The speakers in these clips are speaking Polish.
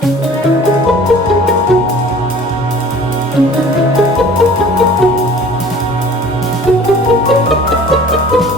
Thank you.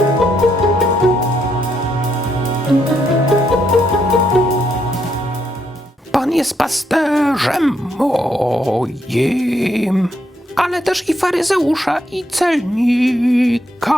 Jest pasterzem moim, ale też i faryzeusza i celnika,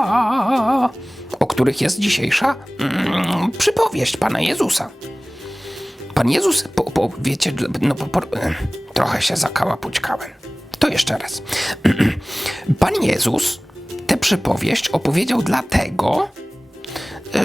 o których jest dzisiejsza mm, przypowieść Pana Jezusa. Pan Jezus, po, po, wiecie, no, po, po, trochę się zakałapućkałem. To jeszcze raz. Pan Jezus tę przypowieść opowiedział dlatego,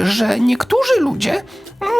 że niektórzy ludzie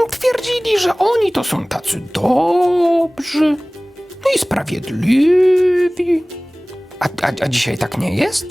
twierdzili, że oni to są tacy dobrzy i sprawiedliwi. A, a, a dzisiaj tak nie jest?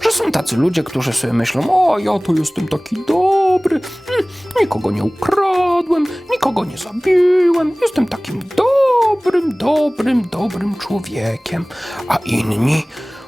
Że są tacy ludzie, którzy sobie myślą, o ja to jestem taki dobry, mm, nikogo nie ukradłem, nikogo nie zabiłem, jestem takim dobrym, dobrym, dobrym człowiekiem. A inni,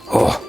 o,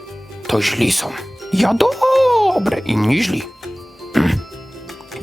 to źli są. Ja dobry, inni źli.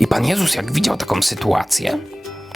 I Pan Jezus, jak widział taką sytuację,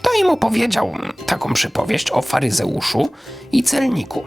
to im opowiedział taką przypowieść o faryzeuszu i celniku.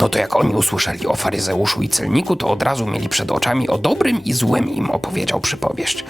No to jak oni usłyszeli o faryzeuszu i celniku, to od razu mieli przed oczami o dobrym i złym im opowiedział przypowieść.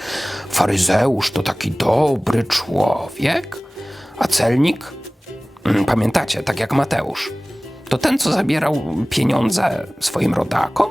Faryzeusz to taki dobry człowiek, a celnik, mm, pamiętacie, tak jak Mateusz, to ten, co zabierał pieniądze swoim rodakom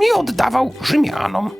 i oddawał Rzymianom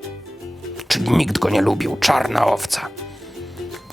nikt go nie lubił, czarna owca.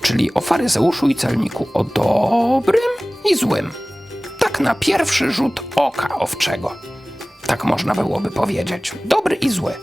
Czyli o faryzeuszu i celniku, o dobrym i złym. Tak na pierwszy rzut oka owczego. Tak można byłoby powiedzieć. Dobry i zły.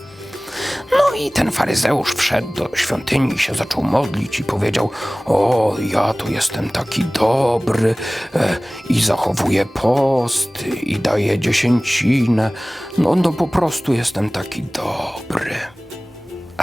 No i ten faryzeusz wszedł do świątyni się zaczął modlić i powiedział: O, ja tu jestem taki dobry e, i zachowuję post i daję dziesięcinę. No, no po prostu jestem taki dobry.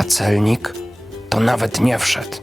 A celnik to nawet nie wszedł,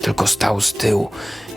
tylko stał z tyłu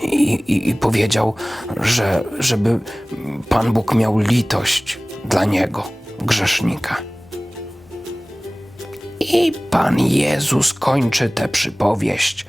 i, i, i powiedział, że żeby Pan Bóg miał litość dla niego, grzesznika. I Pan Jezus kończy tę przypowieść,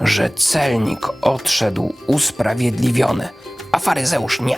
że celnik odszedł usprawiedliwiony, a faryzeusz nie.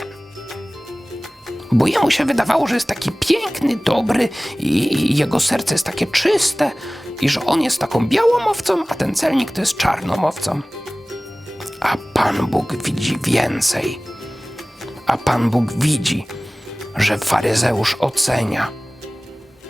Bo jemu się wydawało, że jest taki piękny, dobry i jego serce jest takie czyste i że on jest taką białą owcą, a ten celnik to jest czarną owcą. A Pan Bóg widzi więcej. A Pan Bóg widzi, że faryzeusz ocenia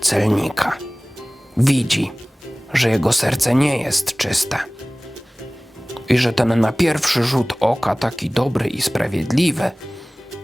celnika. Widzi, że jego serce nie jest czyste. I że ten na pierwszy rzut oka taki dobry i sprawiedliwy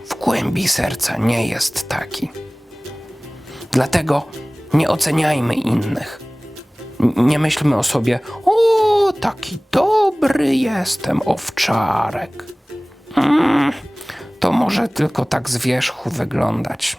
w głębi serca nie jest taki. Dlatego nie oceniajmy innych. Nie myślmy o sobie, o, taki dobry jestem, owczarek. Mm, to może tylko tak z wierzchu wyglądać.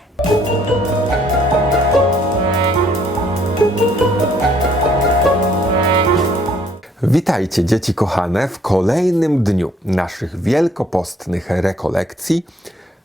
Witajcie, dzieci kochane, w kolejnym dniu naszych wielkopostnych rekolekcji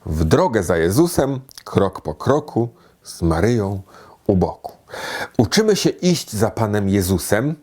w drogę za Jezusem, krok po kroku, z Maryją u boku. Uczymy się iść za Panem Jezusem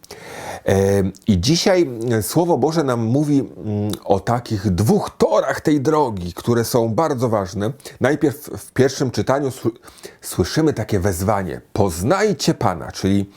i dzisiaj e, Słowo Boże nam mówi mm, o takich dwóch torach tej drogi, które są bardzo ważne. Najpierw w pierwszym czytaniu sły- słyszymy takie wezwanie: Poznajcie Pana, czyli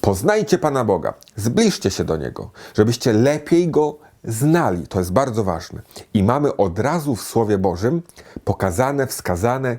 poznajcie Pana Boga, zbliżcie się do Niego, żebyście lepiej Go znali. To jest bardzo ważne. I mamy od razu w Słowie Bożym pokazane, wskazane,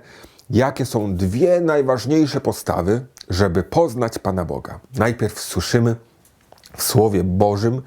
jakie są dwie najważniejsze postawy, żeby poznać Pana Boga. Najpierw słyszymy w Słowie Bożym,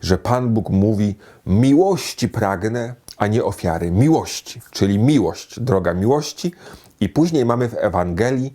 że Pan Bóg mówi: Miłości pragnę, a nie ofiary miłości, czyli miłość, droga miłości. I później mamy w Ewangelii,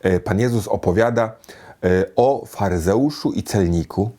e, Pan Jezus opowiada e, o faryzeuszu i celniku.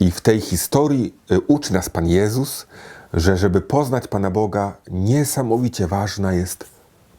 I w tej historii e, uczy nas Pan Jezus, że żeby poznać Pana Boga, niesamowicie ważna jest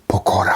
pokora.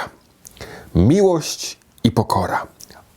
Miłość i pokora.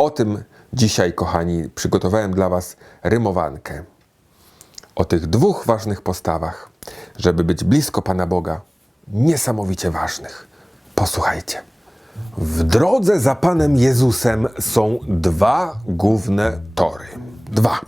O tym dzisiaj, kochani, przygotowałem dla Was rymowankę. O tych dwóch ważnych postawach, żeby być blisko Pana Boga, niesamowicie ważnych. Posłuchajcie. W drodze za Panem Jezusem są dwa główne tory. Dwa.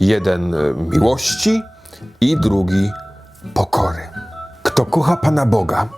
Jeden e, miłości i drugi pokory. Kto kocha Pana Boga,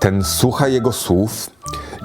ten słucha Jego słów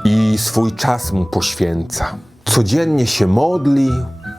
i swój czas Mu poświęca. Codziennie się modli,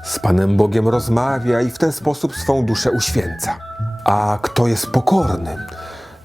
z Panem Bogiem rozmawia i w ten sposób swą duszę uświęca. A kto jest pokorny,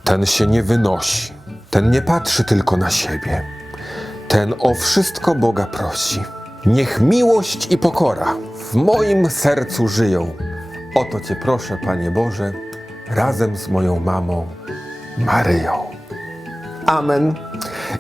ten się nie wynosi, ten nie patrzy tylko na siebie, ten o wszystko Boga prosi. Niech miłość i pokora w moim sercu żyją. O to Cię proszę, Panie Boże, razem z moją mamą Maryją. Amen.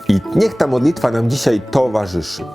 I niech ta modlitwa nam dzisiaj towarzyszy.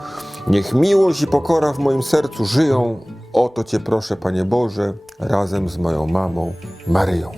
Niech miłość i pokora w moim sercu żyją. O to Cię proszę, Panie Boże, razem z moją mamą Maryją.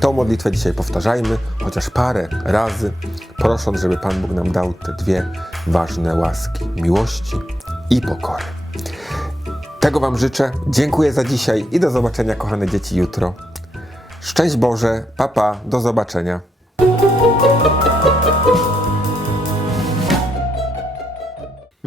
Tą modlitwę dzisiaj powtarzajmy, chociaż parę razy, prosząc, żeby Pan Bóg nam dał te dwie ważne łaski miłości i pokory. Tego Wam życzę. Dziękuję za dzisiaj i do zobaczenia, kochane dzieci, jutro. Szczęść Boże, papa, do zobaczenia.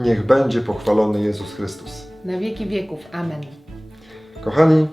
Niech będzie pochwalony Jezus Chrystus. Na wieki wieków. Amen. Kochani,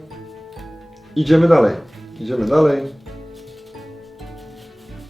idziemy dalej. Idziemy dalej.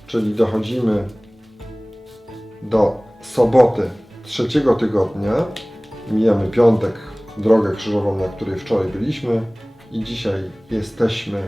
Czyli dochodzimy do soboty trzeciego tygodnia. Mijamy piątek, drogę krzyżową, na której wczoraj byliśmy. I dzisiaj jesteśmy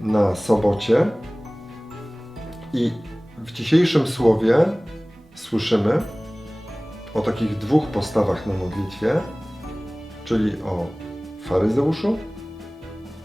na sobocie. I w dzisiejszym słowie słyszymy o takich dwóch postawach na modlitwie, czyli o faryzeuszu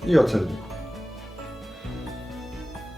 i o celniku.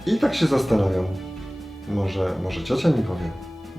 I tak się zastanawiam, może, może ciocia mi powie,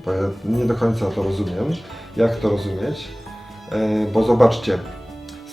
bo ja nie do końca to rozumiem, jak to rozumieć, E, bo zobaczcie,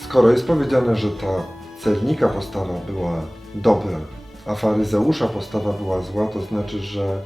skoro jest powiedziane, że ta celnika postawa była dobra, a faryzeusza postawa była zła, to znaczy, że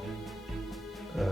e,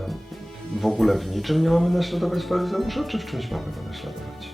w ogóle w niczym nie mamy naśladować faryzeusza, czy w czymś mamy go naśladować?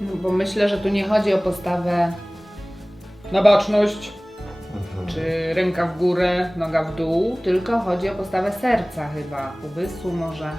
No, bo myślę, że tu nie chodzi o postawę na baczność, Mhm. czy ręka w górę, noga w dół, tylko chodzi o postawę serca chyba, umysłu może.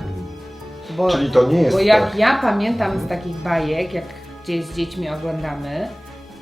Bo, Czyli to nie jest bo jak tak. ja pamiętam z takich bajek, jak gdzieś z dziećmi oglądamy,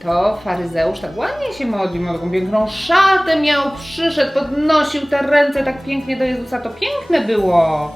to faryzeusz tak ładnie się modlił, miał taką piękną szatę, miał, przyszedł, podnosił te ręce tak pięknie do Jezusa, to piękne było.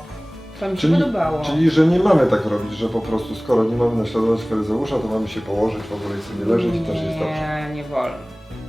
To mi się Czyli, podobało. czyli, że nie mamy tak robić, że po prostu skoro nie mamy naśladować faryzeusza, to mamy się położyć w ogóle i sobie leżeć i też jest dobrze. Nie, nie wolno,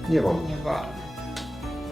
Nie wolno. nie wolno.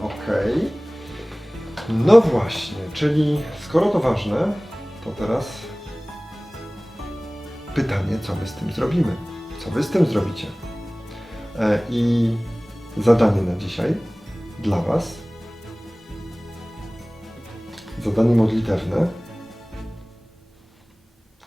Okej. No właśnie, czyli skoro to ważne, to teraz pytanie, co my z tym zrobimy? Co wy z tym zrobicie? E, I zadanie na dzisiaj dla was. Zadanie modlitewne,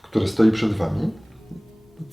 które stoi przed wami.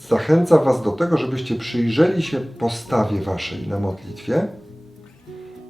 Zachęca was do tego, żebyście przyjrzeli się postawie waszej na modlitwie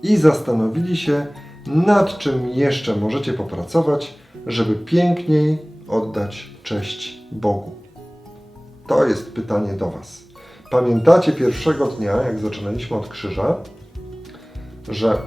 i zastanowili się, nad czym jeszcze możecie popracować, żeby piękniej oddać cześć Bogu. To jest pytanie do Was. Pamiętacie pierwszego dnia, jak zaczynaliśmy od krzyża, że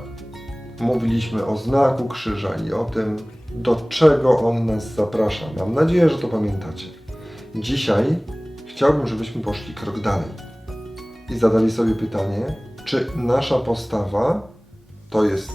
mówiliśmy o znaku krzyża i o tym, do czego on nas zaprasza. Mam nadzieję, że to pamiętacie. Dzisiaj chciałbym, żebyśmy poszli krok dalej i zadali sobie pytanie, czy nasza postawa to jest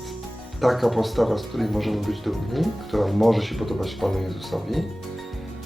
taka postawa, z której możemy być dumni, która może się podobać Panu Jezusowi.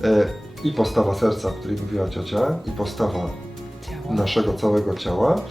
E, I postawa serca, o której mówiła ciocia, i postawa. Naszego całego ciała.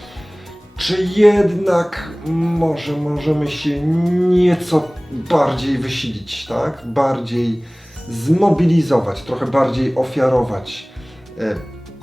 Czy jednak może możemy się nieco bardziej wysilić, tak? Bardziej zmobilizować, trochę bardziej ofiarować e,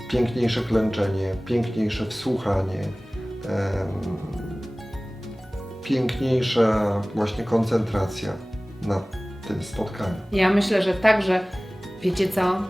piękniejsze klęczenie, piękniejsze wsłuchanie, em, piękniejsza właśnie koncentracja. na tym spotkaniu. Ja myślę, że tak, że wiecie co?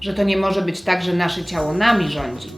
Że to nie może być tak, że nasze ciało nami rządzi.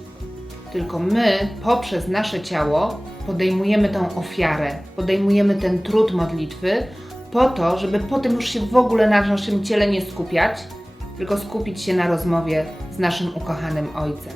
Tylko my poprzez nasze ciało podejmujemy tą ofiarę, podejmujemy ten trud modlitwy po to, żeby potem już się w ogóle na naszym ciele nie skupiać, tylko skupić się na rozmowie z naszym ukochanym Ojcem.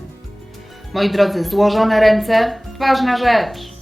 Moi drodzy, złożone ręce ważna rzecz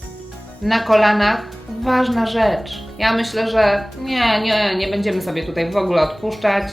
na kolanach ważna rzecz. Ja myślę, że nie, nie, nie będziemy sobie tutaj w ogóle odpuszczać.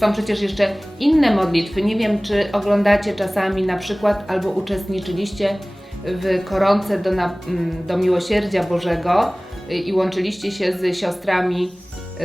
Są przecież jeszcze inne modlitwy. Nie wiem, czy oglądacie czasami na przykład albo uczestniczyliście w koronce do, na, mm, do Miłosierdzia Bożego y, i łączyliście się z siostrami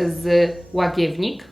z Łagiewnik.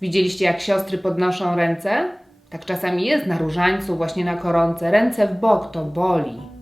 Widzieliście, jak siostry podnoszą ręce? Tak czasami jest na różańcu, właśnie na koronce. Ręce w bok to boli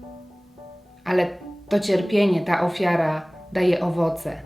ale to cierpienie, ta ofiara daje owoce.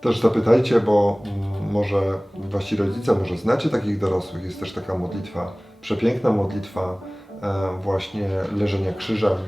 Też zapytajcie, bo mm, może wasi rodzice, może znacie takich dorosłych. Jest też taka modlitwa, przepiękna modlitwa e, właśnie leżenia krzyżem.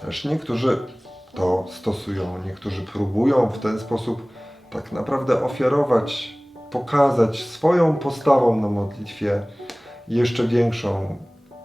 Też niektórzy to stosują, niektórzy próbują w ten sposób tak naprawdę ofiarować, pokazać swoją postawą na modlitwie jeszcze większą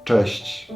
cześć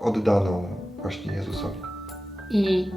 oddaną właśnie Jezusowi. I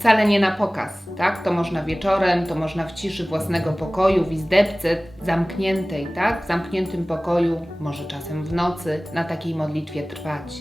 wcale nie na pokaz, tak? To można wieczorem, to można w ciszy własnego pokoju, w izdebce zamkniętej, tak? W zamkniętym pokoju, może czasem w nocy, na takiej modlitwie trwać.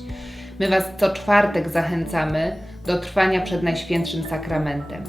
My Was co czwartek zachęcamy do trwania przed Najświętszym Sakramentem.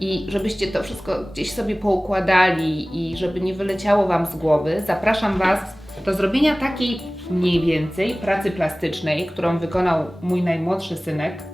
I żebyście to wszystko gdzieś sobie poukładali i żeby nie wyleciało Wam z głowy, zapraszam Was do zrobienia takiej mniej więcej pracy plastycznej, którą wykonał mój najmłodszy synek.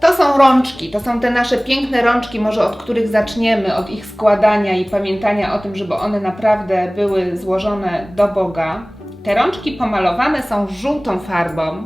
To są rączki, to są te nasze piękne rączki, może od których zaczniemy, od ich składania i pamiętania o tym, żeby one naprawdę były złożone do Boga. Te rączki pomalowane są żółtą farbą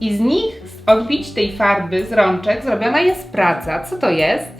i z nich, z odbić tej farby z rączek, zrobiona jest praca. Co to jest?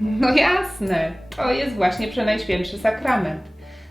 No jasne, to jest właśnie Przenajświętszy Sakrament.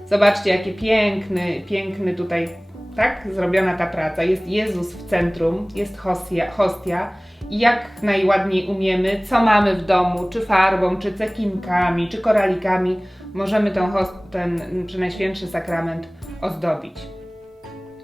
Zobaczcie, jaki piękny, piękny tutaj, tak, zrobiona ta praca. Jest Jezus w centrum, jest hostia, hostia jak najładniej umiemy, co mamy w domu, czy farbą, czy cekinkami, czy koralikami, możemy ten, ten Przenajświętszy Sakrament ozdobić.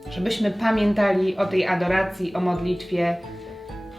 Żebyśmy pamiętali o tej adoracji, o modlitwie,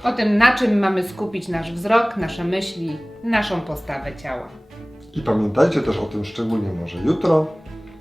o tym, na czym mamy skupić nasz wzrok, nasze myśli, naszą postawę ciała. I pamiętajcie też o tym szczególnie może jutro,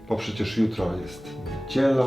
bo przecież jutro jest niedziela.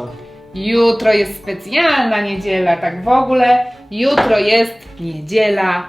Jutro jest specjalna niedziela, tak w ogóle. Jutro jest niedziela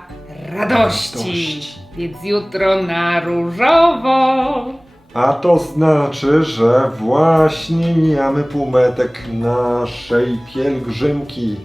radości. Radości. Więc jutro na różowo. A to znaczy, że właśnie mijamy półmetek naszej pielgrzymki.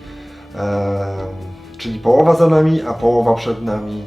Czyli połowa za nami, a połowa przed nami.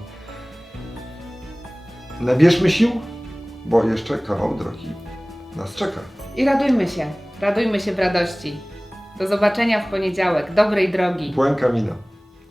Nabierzmy sił, bo jeszcze kawał drogi nas czeka. I radujmy się. Radujmy się w radości. Do zobaczenia w poniedziałek. Dobrej drogi. Błękamina.